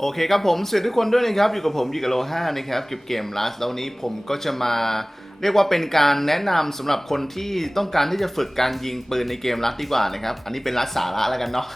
โอเคครับผมสวัสดีทุกคนด้วยนะครับ อยู่กับผมอยู่กับโลห้านะครับเก็บเกมลัสแล้วนนี้ผมก็จะมาเรียกว่าเป็นการแนะนำสำหรับคนที่ต้องการที่จะฝึกการยิงปืนในเกมลัสดีกว่านะครับ อันนี้เป็นลัสสาระแล้วกันเนาะ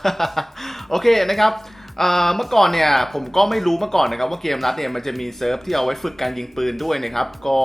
โอเคนะครับเอ่อเมื่อก่อนเนี่ยผมก็ไม่รู้มาก่อนนะครับว่าเกมลัสเนี่ยมันจะมีเซิร์ฟที่เอาไว้ฝึกการยิงปืนด้วยนะครับ ก็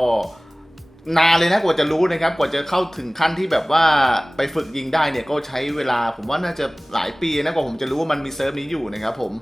นานเลยนะกว่าจะรู้นะครับ กว่าจะเข้าถึงขั้นที่แบบว่าไปฝึกยิงได้เนี่ยก็ใช้เวลาผมว่าน่าจะหลายปีนะกว่าผมจะรู้ว่ามันมีเซิร์ฟนี้อยู่นะครับผม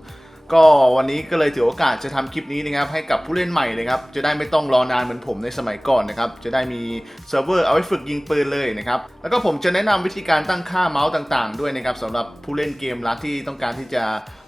ก็วันนี้ก็เลยถือโอกาสจะทำคลิปนี้นะครับให้กับผู้เล่นใหม่เลยครับจะได้ไม่ต้องรอนานเหมือนผมในสมัยก่อนนะครับจะได้มีเซิร์ฟเวอร์เอาไว้ฝึกยิงปืนเลยนะครับแล้วก็ผมจะแนะนำวิธีการตั้งค่าเมาส์ต่าง ๆ ด้วยนะครับสำหรับผู้เล่นเกมลัดที่ต้องการที่จะ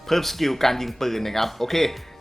เพิ่มสกิลการยิงปืนนะครับโอเค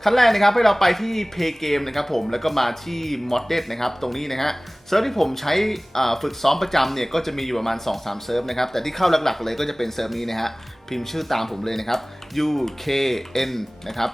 ขั้นแรกนะครับให้เราไปที่ Play Game นะครับผมแล้วก็มาที่ Modded นะครับตรงนี้นะฮะเซิร์ฟที่ผมใช้อ่าฝึกซ้อมประจำเนี่ยก็จะมีอยู่ประมาณ 2-3 เซิร์ฟนะครับแต่ที่เข้าหลักๆเลยก็จะเป็นเซิร์ฟนี้นะฮะพิมพ์ชื่อตามผมเลยนะครับ UKN นะครับ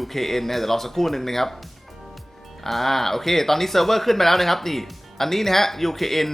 UKN นะเดี๋ยวรอสักครู่หนึ่งนะครับอ่าโอเค ตอนนี้เซิร์ฟเวอร์ขึ้นมาแล้วนะครับนี่อันนี้นะฮะ UKN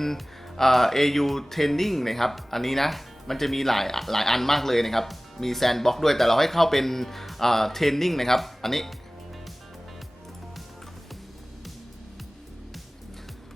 AU Training นะครับอันนี้นะมันจะมีหลายหลายอันมากเลยนะครับ มีแซนบ็อกด้วยแต่เราให้เข้าเป็นอ่า Training นะครับ อันนี้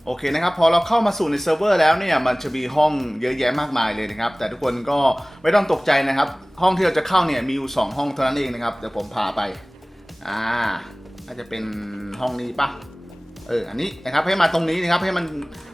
โอเคนะครับ พอเราเข้ามาสู่ในเซิร์ฟเวอร์แล้วเนี่ย มันจะมีห้องเยอะแยะมากมายเลยนะครับ แต่ทุกคนก็ไม่ต้องตกใจนะครับ ห้องที่เราจะเข้าเนี่ยมีอยู่ 2 ห้องเท่านั้นเองนะครับ เดี๋ยวผมพาไป อ่าน่าจะเป็นห้องนี้ปะเออ อันนี้นะครับให้มาตรงนี้นะครับให้มัน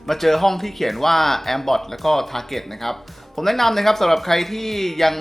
มาเจอห้องที่เขียนว่า a m b o t แล้วก็ Target นะครับ ผมแนะนำนะครับสำหรับใครที่ยัง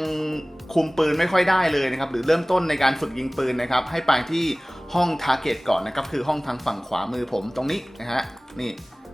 คุมปืนไม่ค่อยได้เลยนะครับหรือเริ่มต้นในการฝึกยิงปืนนะครับให้ไปที่ห้อง Target ก่อนนะครับคือห้องทางฝั่งขวามือผมตรงนี้นะฮะนี่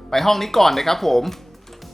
ไปห้องนี้ก่อนนะครับผม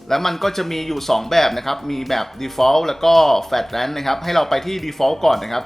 แล้วมันก็จะมีอยู่ 2 แบบนะครับ มีแบบ default แล้วก็ fat r a n นะครับ ให้เราไปที่ default ก่อนนะครับ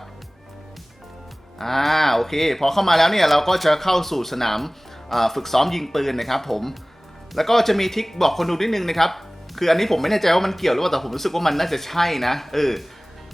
อ่า โอเค พอเข้ามาแล้วเนี่ย เราก็จะเข้าสู่สนามฝึกซ้อมยิงปืนนะครับผม แล้วก็จะมีทิกบอกคนดูนิดนึงนะครับ คืออันนี้ผมไม่แน่ใจว่ามันเกี่ยวหรือเปล่า แต่ผมรู้สึกว่ามันน่าจะใช่นะ เออ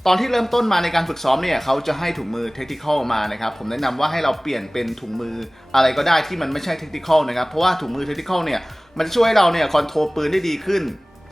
ตอนที่เริ่มต้นมาในการฝึกซ้อมเนี่ยเขาจะให้ถุงมือเทคนิคอลมานะครับผมแนะนำว่าให้เราเปลี่ยนเป็นถุงมืออะไรก็ได้ที่มันไม่ใช่เทคนิคอลนะครับเพราะว่าถุงมือเทคนิคอลเนี่ยมันจะช่วยให้เราเนี่ยคอนโทรลปืนได้ดีขึ้น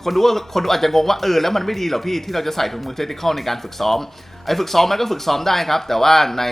คนดูว่าคนดูอาจจะงงว่าเออแล้วมันไม่ดีเหรอพี่ที่เราจะใส่ถุงมือเทคนิคอลในการฝึกซ้อมไอ้ฝึกซ้อมมันก็ฝึกซ้อมได้ครับ แต่ว่าใน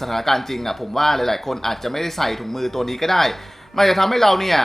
สถานการณ์จริงอะผมว่าหลาย ๆ คนอาจจะไม่ได้ใส่ถุงมือตัวนี้ก็ได้มันจะทำให้เราเนี่ย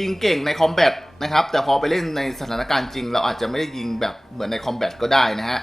ยิงเก่งในคอมแบทนะครับแต่พอไปเล่นในสถานการณ์จริง เราอาจจะไม่ได้ยิงแบบเหมือนในคอมแบทก็ได้นะฮะ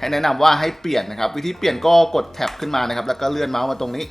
ให้แนะนำว่าให้เปลี่ยนนะครับ วิธีเปลี่ยนก็กดแท็บขึ้นมานะครับ แล้วก็เลื่อนเมาส์มาตรงนี้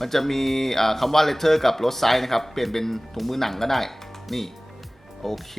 มันจะมีอ่าคำว่า letter กับรถไซส์นะครับ เปลี่ยนเป็นถุงมือหนังก็ได้ นี่ โอเค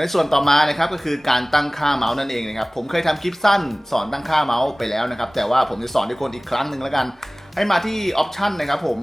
ในส่วนต่อมานะครับก็คือการตั้งค่าเมาส์นั่นเองนะครับผมเคยทำคลิปสั้นสอนตั้งค่าเมาส์ไปแล้วนะครับ แต่ว่าผมจะสอนทุกคนอีกครั้งหนึ่งแล้วกัน ให้มาที่ Option นะครับผม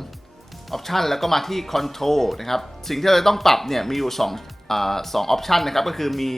Option แล้วก็มาที่ Control นะครับ สิ่งที่เราจะต้องปรับเนี่ยมีอยู่2อ่าสอง Option นะครับ ก็คือมี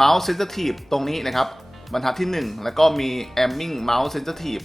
Mouse Sensitive ตรงนี้นะครับ บรรทัดที่ 1 แล้วก็มี Aiming Mouse Sensitive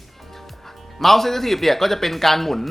Mouse Sensitive เนี่ยก็จะเป็นการหมุน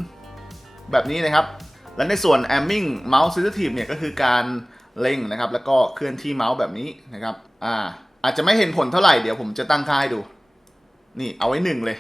แบบนี้นะครับ และในส่วน Aiming Mouse Sensitive เนี่ยก็คือการเล็งนะครับ แล้วก็เคลื่อนที่เมาส์แบบนี้นะครับอ่าอาจจะไม่เห็นผลเท่าไหร่เดี๋ยวผมจะตั้งค่าให้ดู นี่เอาไว้หนึ่งเลย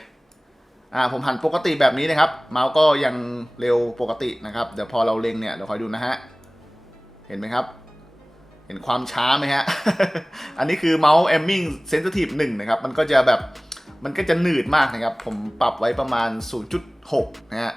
อ่าผมหันปกติแบบนี้นะครับ เมาส์ก็ยังเร็วปกตินะครับ เดี๋ยวพอเราเล็งเนี่ยเดี๋ยวคอยดูนะฮะ เห็นไหมครับ เห็นความช้าไหมฮะ อันนี้คือเมาส์ Aiming Sensitive 1นะครับ มันก็จะแบบมันก็จะหนืดมากนะครับ ผมปรับไว้ประมาณ 0.6 นะฮะ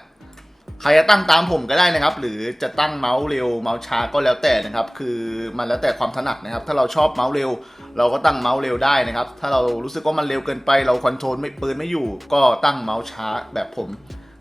ใครจะตั้งตามผมก็ได้นะครับ หรือจะตั้งเมาส์เร็วเมาส์ช้าก็แล้วแต่นะครับ คือมันแล้วแต่ความถนัดนะครับ ถ้าเราชอบเมาส์เร็ว เราก็ตั้งเมาส์เร็วได้นะครับ ถ้าเรารู้สึกว่ามันเร็วเกินไป เราคอนโทรลไม่ปืนไม่อยู่ ก็ตั้งเมาส์ช้าแบบผม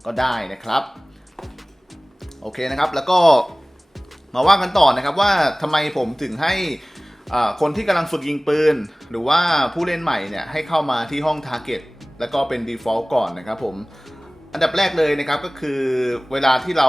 ก็ได้นะครับ โอเคนะครับ แล้วก็ มาว่ากันต่อนะครับว่าทำไมผมถึงให้คนที่กำลังฝึกยิงปืน หรือว่าผู้เล่นใหม่เนี่ยให้เข้ามาที่ห้อง Target แล้วก็เป็น Default ก่อนนะครับผมอันดับแรกเลยนะครับก็คือเวลาที่เรา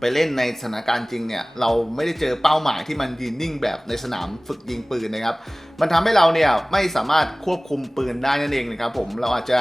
ไปเล่นในสถานการณ์จริงเนี่ยเราไม่ได้เจอเป้าหมายที่มันยืนนิ่งแบบในสนามฝึกยิงปืนนะครับ มันทำให้เราเนี่ยไม่สามารถควบคุมปืนได้นั่นเองนะครับผมเราอาจจะ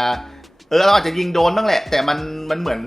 เออเราอาจจะยิงโดนบ้างแหละ แต่มันมันเหมือน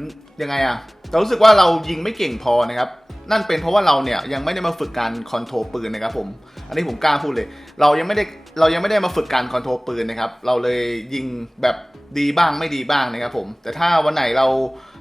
ยังไงอะเรารู้สึกว่าเรายิงไม่เก่งพอนะครับ นั่นเป็นเพราะว่าเราเนี่ยยังไม่ได้มาฝึกการคอนโทรลปืนนะครับผมอันนี้ผมกล้าพูดเลย เรายังไม่ได้เรายังไม่ได้มาฝึกการคอนโทรลปืนนะครับเราเลยยิงแบบดีบ้างไม่ดีบ้างนะครับผมแต่ถ้าวันไหนเรา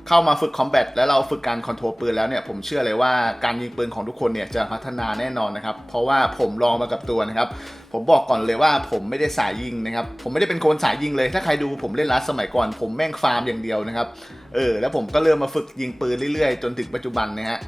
เข้ามาฝึกคอมแบทแล้วเราฝึกการคอนโทรลปืนแล้วเนี่ยผมเชื่อเลยว่าการยิงปืนของทุกคนเนี่ยจะพัฒนาแน่นอนนะครับเพราะว่าผมลองมากับตัวนะครับผมบอกก่อนเลยว่าผมไม่ได้สายยิงนะครับผมไม่ได้เป็นคนสายยิงเลย ถ้าใครดูผมเล่นรัสสมัยก่อน ผมแม่งฟาร์มอย่างเดียวนะครับเออแล้วผมก็เริ่มมาฝึกยิงปืนเรื่อยๆ จนถึงปัจจุบันนะฮะ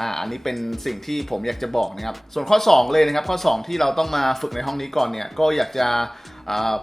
อ่าอันนี้เป็นสิ่งที่ผมอยากจะบอกนะครับส่วนข้อ 2 เลยนะครับข้อ 2 ที่เราต้องมาฝึกในห้องนี้ก่อนเนี่ยก็อยากจะ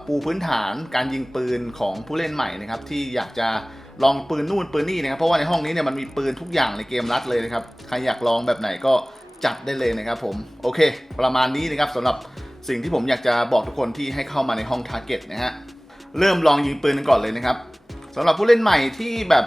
ปูพื้นฐานการยิงปืนของผู้เล่นใหม่นะครับที่อยากจะลองปืนนู่นปืนนี่นะครับเพราะว่าในห้องนี้เนี่ยมันมีปืนทุกอย่างในเกมรัดเลยนะครับใครอยากลองแบบไหนก็จัดได้เลยนะครับผมโอเค ประมาณนี้นะครับสำหรับสิ่งที่ผมอยากจะบอกทุกคนที่ให้เข้ามาในห้องทาร์เก็ตนะฮะเริ่มลองยิงปืนกันก่อนเลยนะครับสำหรับผู้เล่นใหม่ที่แบบ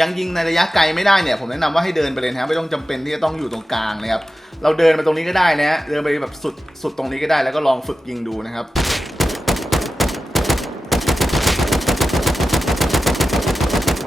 ยังยิงในระยะไกลไม่ได้เนี่ยผมแนะนำว่าให้เดินไปเลยนะไม่ต้องจำเป็นที่จะต้องอยู่ตรงกลางนะครับเราเดินไปตรงนี้ก็ได้นะฮะเดินไปแบบสุดสุดตรงนี้ก็ได้แล้วก็ลองฝึกยิงดูนะครับ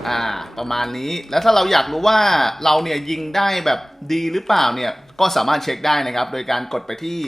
อ่าประมาณนี้แล้วถ้าเราอยากรู้ว่าเราเนี่ยยิงได้แบบดีหรือเปล่าเนี่ยก็สามารถเช็คได้นะครับ โดยการกดไปที่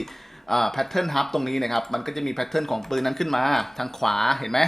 แพทเทิร์นฮับตรงนี้นะครับ มันก็จะมีแพทเทิร์นของปืนนั้นขึ้นมาทางขวาเห็นไหม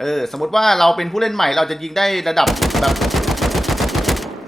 เออ สมมติว่าเราเป็นผู้เล่นใหม่เราจะยิงได้ระดับแบบ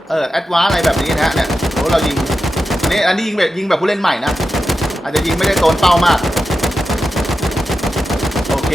เออแอดวานอะไรแบบนี้นะฮะเนี่ยสมมติเรายิงอันนี้อันนี้ยิงแบบยิงแบบผู้เล่นใหม่นะอาจจะยิงไม่ได้โดนเป้ามาก โอเค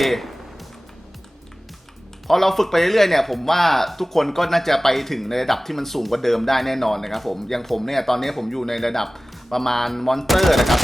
พอเราฝึกไปเรื่อยๆเนี่ยผมว่าทุกคนก็น่าจะไปถึงในระดับที่มันสูงกว่าเดิมได้แน่นอนนะครับผมอย่างผมเนี่ยตอนนี้ผมอยู่ในระดับประมาณมอนเตอร์นะครับ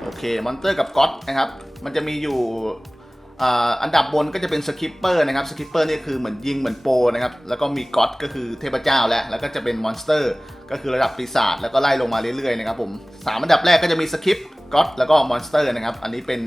โอ เคมอนเตอร์กับก็อตนะครับ มันจะมีอยู่อันดับบนก็จะเป็นสคิปเปอร์นะครับสคิปเปอร์นี่คือเหมือนยิงเหมือนโปนะครับ แล้วก็มีก็อตก็คือเทพเจ้าแล้วแล้วก็จะเป็นมอนสเตอร์ ก็คือระดับปีศาจแล้วก็ไล่ลงมาเรื่อยๆนะครับผมสามอันดับแรกก็จะมีสคิปก็อตแล้วก็มอนสเตอร์นะครับ อันนี้เป็น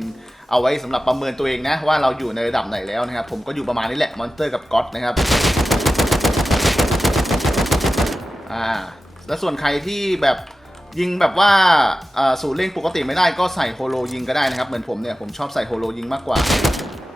เอาไว้สำหรับประเมินตัวเองนะ ว่าเราอยู่ในระดับไหนแล้วนะครับ ผมก็อยู่ประมาณนี้แหละมอนสเตอร์กับก็อตนะครับอ่าแล้วส่วนใครที่แบบ ยิงแบบว่าสูตรเล่งปกติไม่ได้ก็ใส่โฮโลยิงก็ได้นะครับ เหมือนผมเนี่ยผมชอบใส่โฮโลยิงมากกว่า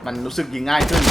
มันรู้สึกยิงง่ายขึ้น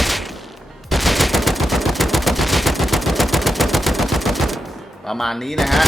ประมาณนี้นะฮะ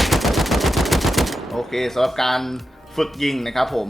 โอเคสำหรับการฝึกยิงนะครับผม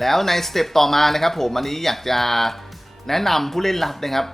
แล้วในสเต็ปต่อมานะครับผมอันนี้อยากจะแนะนำผู้เล่นรัดนะครับ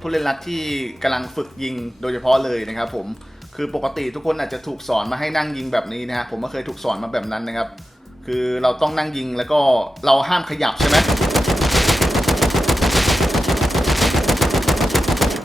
ผู้เล่นรัดที่กำลังฝึกยิงโดยเฉพาะเลยนะครับผม คือปกติทุกคนอาจจะถูกสอนมาให้นั่งยิงแบบนี้นะฮะผมก็เคยถูกสอนมาแบบนั้นนะครับ คือเราต้องนั่งยิงแล้วก็เราห้ามขยับใช่ไหม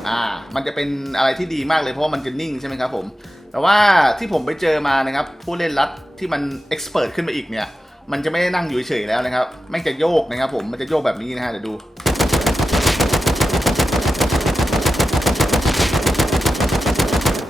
อ่ามันจะเป็นอะไรที่ดีมากเลยเพราะว่ามันจะนิ่งใช่ไหมครับผม แต่ว่าที่ผมไปเจอมานะครับ ผู้เล่นรัดที่มันเอ็กซ์เพรสขึ้นมาอีกเนี่ย มันจะไม่ได้นั่งอยู่เฉยๆแล้วนะครับแม่งจะโยกนะครับ ผมมันจะโยกแบบนี้นะฮะเดี๋ยวดู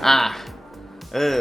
อ่า เออ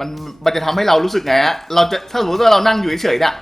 มันมันจะทำให้เรารู้สึกไงฮะเราจะถ้าสมมติว่าเรานั่งอยู่เฉยๆเนี่ย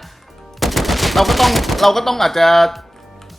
เราก็ต้องเราก็ต้องอาจจะ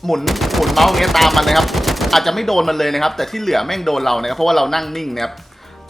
หมุนหมุนเมาส์อย่างเงี้ยตามมันนะครับ อาจจะไม่โดนมันเลยนะครับ แต่ที่เหลือแม่งโดนเรานะครับเพราะว่าเรานั่งนิ่งนะครับ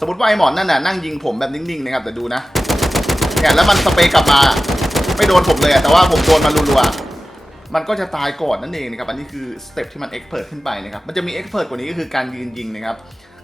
สมมติว่าไอ้หมอนนั่นน่ะนั่งยิงผมแบบนิ่งๆนะครับแต่ดูนะเนี่ยแล้วมันสเปรย์กลับมาไม่โดนผมเลยแต่ว่าผมโดนมันรัวๆมันก็จะตายก่อนนั่นเองนะครับอันนี้คือสเต็ปที่มันเอ็กเพรสขึ้นไปนะครับมันจะมีเอ็กเพรสกว่านี้ก็คือการยืนยิงนะครับ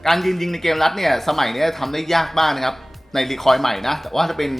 การยืนยิงในเกมรัดเนี่ยสมัยนี้ทำได้ยากมากนะครับ ในรีคอยใหม่นะ แต่ว่าถ้าเป็น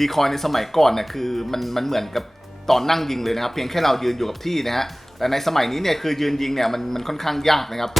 รีคอยในสมัยก่อนเนี่ยคือมันมันเหมือนกับตอนนั่งยิงเลยนะครับ เพียงแค่เรายืนอยู่กับที่นะฮะแต่ในสมัยนี้เนี่ยคือยืนยิงเนี่ยมันมันค่อนข้างยากนะครับ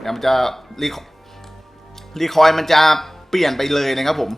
เดี๋ยมันจะรีครีคอยมันจะเปลี่ยนไปเลยนะครับผม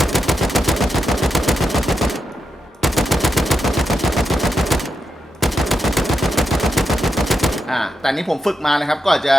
อ่าแต่นนี้ผมฝึกมานะครับก็อาจจะ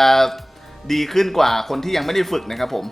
ดีขึ้นกว่าคนที่ยังไม่ได้ฝึกนะครับผม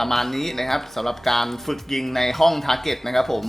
ประมาณนี้นะครับสำหรับการฝึกยิงในห้องทาร์เก็ตนะครับผม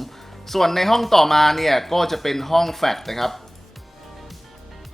ส่วนในห้องต่อมาเนี่ยก็จะเป็นห้องแฟลตนะครับ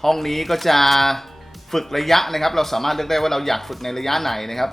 ห้องนี้ก็จะฝึกระยะนะครับ เราสามารถเลือกได้ว่าเราอยากฝึกในระยะไหนนะครับ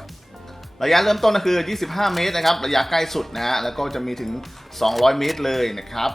ระยะเริ่มต้นก็คือ 25 เมตรนะครับ ระยะใกล้สุดนะฮะแล้วก็จะมีถึง 200 เมตรเลยนะครับ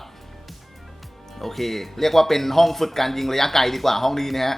โอเค เรียกว่าเป็นห้องฝึกการยิงระยะไกลดีกว่าห้องนี้นะฮะ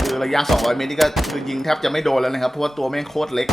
คือระยะ 200 เมตรนี่ก็คือยิงแทบจะไม่โดนแล้วนะครับเพราะว่าตัวแม่งโคตรเล็ก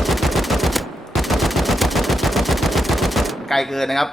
ไกลเกินนะครับ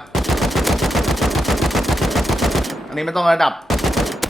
อันนี้ไม่ต้องระดับ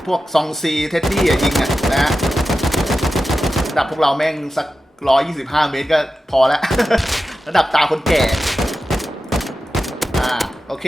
พวกซองซีเท็ดดี้ยิงอะนะฮะระดับพวกเราแม่งสักร้อยยี่สิบห้าเมตรก็พอแล้ว ระดับตาคนแก่ อ่า โอเค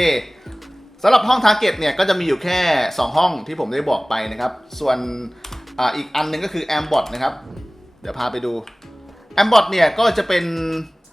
สำหรับห้องทาร์เก็ตเนี่ยก็จะมีอยู่แค่ 2 ห้องที่ผมได้บอกไปนะครับ ส่วนออีกอันหนึงก็คือแอมบอทนะครับ เดี๋ยวพาไปดูแอมบอทเนี่ยก็จะเป็น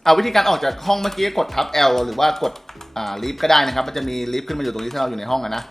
เอาวิธีการออกจากห้องเมื่อกี้กดทับ L หรือว่ากดอ่าลิฟต์ก็ได้นะครับ มันจะมีลิฟต์ขึ้นมาอยู่ตรงนี้ถ้าเราอยู่ในห้องนะ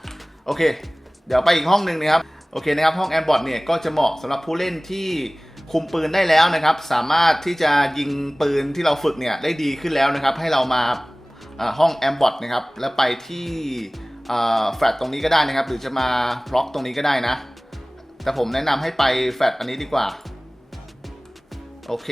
โอเค เดี๋ยวไปอีกห้องหนึ่งนะครับ โอเคนะครับ ห้องแอมบอทเนี่ยก็จะเหมาะสำหรับผู้เล่นที่คุมปืนได้แล้วนะครับ สามารถที่จะยิงปืนที่เราฝึกเนี่ยได้ดีขึ้นแล้วนะครับ ให้เรามาห้องแอมบอทนะครับ แล้วไปที่แฟลตตรงนี้ก็ได้นะครับ หรือจะมาบล็อกตรงนี้ก็ได้นะ แต่ผมแนะนำให้ไปแฟลตอันนี้ดีกว่า โอเค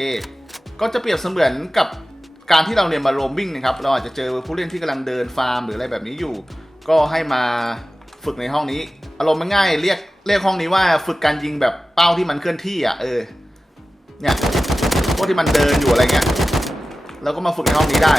ก็จะเปรียบเสมือนกับ การที่เราเนี่ยมาโรมวิ่งนะครับเราอาจจะเจอผู้เล่นที่กำลังเดินฟาร์มหรืออะไรแบบนี้อยู่ ก็ให้มาฝึกในห้องนี้ อารมณ์มันง่ายเรียกเรียกห้องนี้ว่าฝึกการยิงแบบเป้าที่มันเคลื่อนที่อะเออเนี่ยพวกที่มันเดินอยู่อะไรเงี้ยเราก็มาฝึกในห้องนี้ได้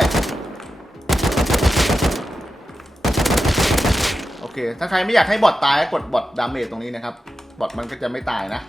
โอเค ถ้าใครไม่อยากให้บอทตายก็กดบอทดาเมจตรงนี้นะครับบอทมันก็จะไม่ตายนะ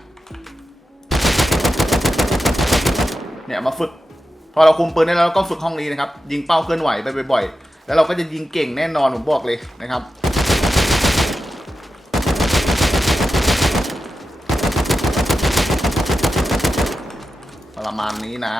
เนี่ยมาฝึก พอเราคุมปืนได้แล้วเราก็ฝึกห้องนี้นะครับ ยิงเป้าเคลื่อนไหวไปบ่อยๆ แล้วเราก็จะยิงเก่งแน่นอนผมบอกเลยนะครับประมาณนี้นะ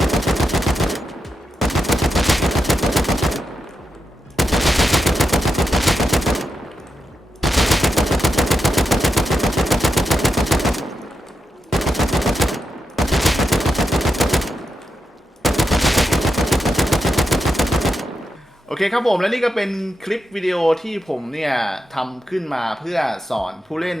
เคครับผมและนี่ก็เป็นคลิปวิดีโอที่ผมเนี่ยทำขึ้นมาเพื่อสอนผู้เล่น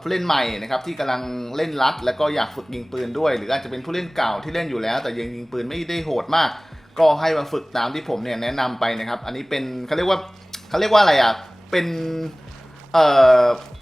ผู้เล่นใหม่นะครับที่กำลังเล่นรัด แล้วก็อยากฝึกยิงปืนด้วย หรืออาจจะเป็นผู้เล่นเก่าที่เล่นอยู่แล้ว แต่ยังยิงปืนไม่ได้โหดมาก ก็ให้มาฝึกตามที่ผมเนี่ยแนะนำไปนะครับ อันนี้เป็นเขาเรียกว่าเขาเรียกว่าอะไรอะเป็น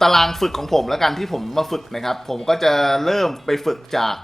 ตารางฝึกของผมแล้วกันที่ผมมาฝึกนะครับ ผมก็จะเริ่มไปฝึกจาก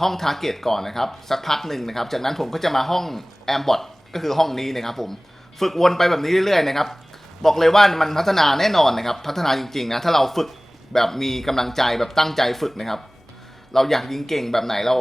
ห้องทาร์เก็ตก่อนนะครับ สักพักหนึ่งนะครับ จากนั้นผมก็จะมาห้องแอมบอท ก็คือห้องนี้นะครับผมฝึกวนไปแบบนี้เรื่อยๆนะครับบอกเลยว่ามันพัฒนาแน่นอนนะครับ พัฒนาจริงๆนะถ้าเราฝึกแบบมีกำลังใจแบบตั้งใจฝึกนะครับ เราอยากยิงเก่งแบบไหนเรา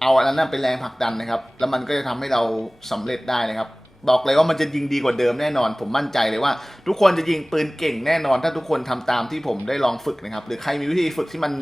เอาอันนั้นเป็นแรงผลักดันนะครับ แล้วมันก็จะทำให้เราสำเร็จได้นะครับ บอกเลยว่ามันจะยิงดีกว่าเดิมแน่นอน ผมมั่นใจเลยว่า ทุกคนจะยิงปืนเก่งแน่นอน ถ้าทุกคนทำตามที่ผมได้ลองฝึกนะครับ หรือใครมีวิธีฝึกที่มัน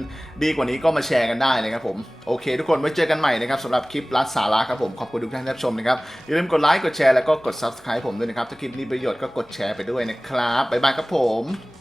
ดีกว่านี้ก็มาแชร์กันได้เลยครับผมโอเค ทุกคนไว้เจอกันใหม่นะครับสำหรับคลิปรัดสาระครับผมขอบคุณทุกท่านที่รับชมนะครับอย่าลืมกดไลค์กดแชร์แล้วก็กด subscribe ผมด้วยนะครับถ้าคลิปนี้ประโยชน์ก็กดแชร์ไปด้วยนะครับบ๊ายบายครับผม